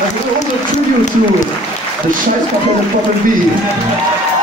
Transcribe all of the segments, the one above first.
Little tribute to the Scheißkapelle and Pop B.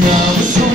believe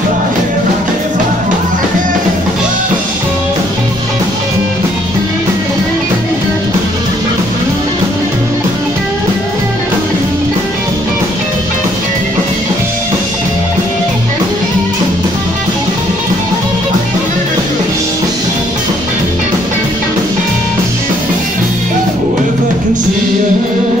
see.